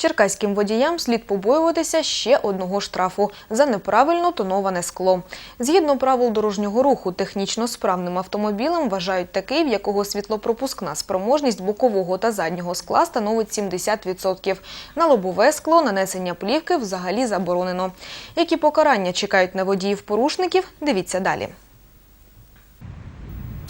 Черкаським водіям слід побоюватися ще одного штрафу за неправильно тоноване скло. Згідно правил дорожнього руху, технічно справним автомобілем вважають такий, в якого світлопропускна спроможність бокового та заднього скла становить 70%. На лобове скло нанесення плівки взагалі заборонено. Які покарання чекають на водіїв-порушників, дивіться далі.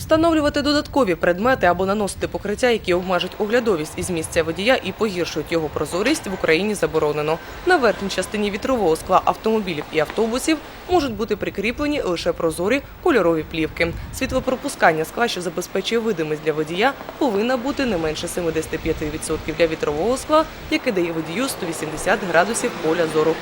Встановлювати додаткові предмети або наносити покриття, які обмежать оглядовість із місця водія і погіршують його прозорість, в Україні заборонено. На верхній частині вітрового скла автомобілів і автобусів можуть бути прикріплені лише прозорі кольорові плівки. Світлопропускання скла, що забезпечує видимість для водія, повинна бути не менше 75% для вітрового скла, яке дає водію 180 градусів поля зору,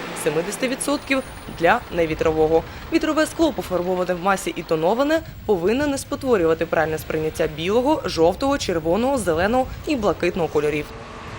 70% для невітрового. Вітрове скло, пофарбоване в масі і тоноване, повинне не спотворювати правильне сприйняття білого, жовтого, червоного, зеленого і блакитного кольорів.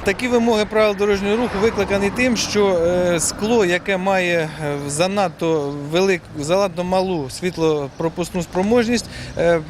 Такі вимоги правил дорожнього руху викликані тим, що е, скло, яке має е, занадто велику, занадто малу світлопропускну спроможність, е,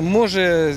може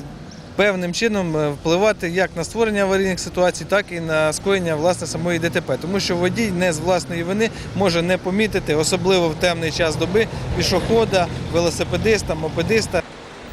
певним чином впливати як на створення аварійних ситуацій, так і на скоєння власне самої ДТП. Тому що водій не з власної вини може не помітити, особливо в темний час доби, пішохода, велосипедиста, мопедиста.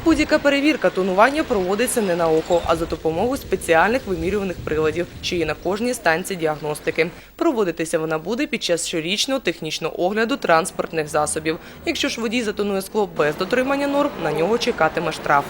Будь-яка перевірка тонування проводиться не на око, а за допомогою спеціальних вимірюваних приладів, що є на кожній станції діагностики. Проводитися вона буде під час щорічного технічного огляду транспортних засобів. Якщо ж водій затонує скло без дотримання норм, на нього чекатиме штраф.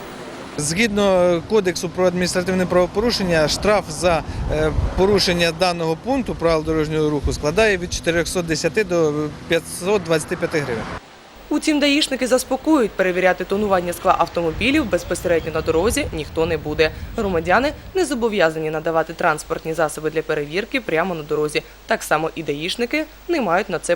Згідно кодексу про адміністративне правопорушення, штраф за е, порушення даного пункту правил дорожнього руху складає від 410 до 525 гривень. Утім, даїшники заспокоюють, перевіряти тонування скла автомобілів безпосередньо на дорозі ніхто не буде. Громадяни не зобов'язані надавати транспортні засоби для перевірки прямо на дорозі. Так само і даїшники не мають на це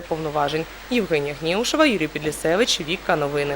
повноважень. Євгенія Гніушева, Юрій Підлісевич, Вікка Новини.